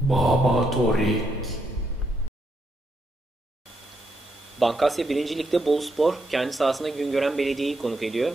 Baba Torik. Bankasya 1. Lig'de Boluspor kendi sahasında Güngören Belediye'yi konuk ediyor.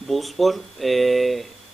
Boluspor e,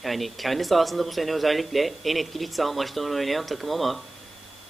yani kendi sahasında bu sene özellikle en etkili iç saha maçlarını oynayan takım ama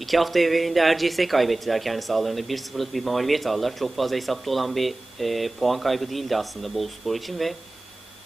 iki hafta evvelinde Erciyes'e kaybettiler kendi sahalarında. 1-0'lık bir mağlubiyet aldılar. Çok fazla hesapta olan bir e, puan kaybı değildi aslında Boluspor için ve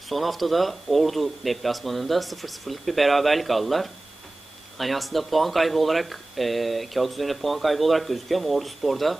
son haftada Ordu deplasmanında 0-0'lık bir beraberlik aldılar. Hani aslında puan kaybı olarak e, kağıt üzerinde puan kaybı olarak gözüküyor ama Ordu Spor'da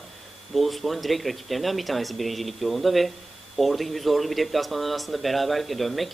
Boluspor'un direkt rakiplerinden bir tanesi birincilik yolunda ve Ordu gibi zorlu bir deplasmandan aslında beraberlikle dönmek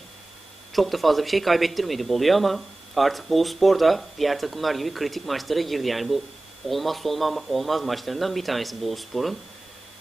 çok da fazla bir şey kaybettirmedi Bolu'ya ama artık Boluspor da diğer takımlar gibi kritik maçlara girdi. Yani bu olmazsa olmaz, olmaz maçlarından bir tanesi Boluspor'un.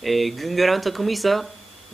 E, Güngören takımıysa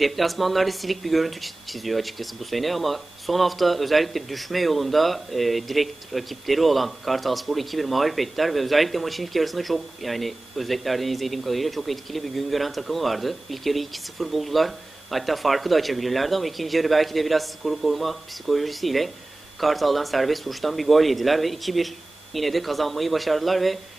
deplasmanlarda silik bir görüntü çiziyor açıkçası bu sene ama son hafta özellikle düşme yolunda e, direkt rakipleri olan Kartalspor'u 2-1 mağlup ettiler ve özellikle maçın ilk yarısında çok yani özetlerden izlediğim kadarıyla çok etkili bir gün gören takımı vardı. İlk yarı 2-0 buldular. Hatta farkı da açabilirlerdi ama ikinci yarı belki de biraz skoru koruma psikolojisiyle Kartal'dan serbest vuruştan bir gol yediler ve 2-1 yine de kazanmayı başardılar ve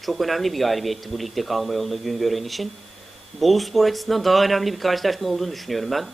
çok önemli bir galibiyetti bu ligde kalma yolunda Güngören için. Bolu Spor açısından daha önemli bir karşılaşma olduğunu düşünüyorum ben.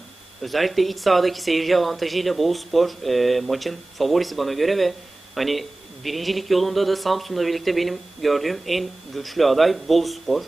Özellikle iç sahadaki seyirci avantajıyla Bolu Spor e, maçın favorisi bana göre ve hani birincilik yolunda da Samsun'la birlikte benim gördüğüm en güçlü aday Bolu Spor.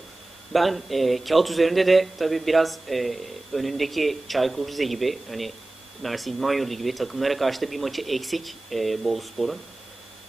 Ben e, kağıt üzerinde de tabi biraz e, önündeki Çaykur Rize gibi hani Mersin İdman Yurdu gibi takımlara karşı da bir maçı eksik e, Bolu Spor'un.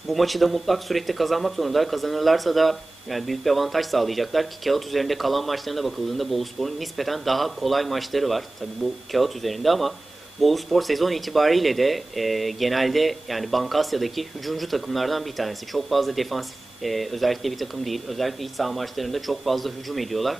Bu maçı da mutlak surette kazanmak zorunda. Kazanırlarsa da yani büyük bir avantaj sağlayacaklar ki kağıt üzerinde kalan maçlarına bakıldığında Boluspor'un nispeten daha kolay maçları var. Tabii bu kağıt üzerinde ama Boluspor sezon itibariyle de e, genelde yani Bankasya'daki hücumcu takımlardan bir tanesi. Çok fazla defansif e, özellikle bir takım değil. Özellikle iç saha maçlarında çok fazla hücum ediyorlar.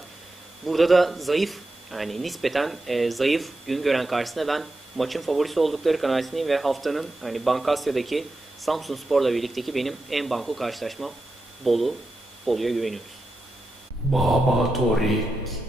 Burada da zayıf yani nispeten e, zayıf gün gören karşısında ben maçın favorisi oldukları kanaatindeyim ve haftanın hani Bankasya'daki Samsun Spor'la birlikteki benim en banko karşılaşmam Bolu. Bolu'ya güveniyoruz. Baba Torik.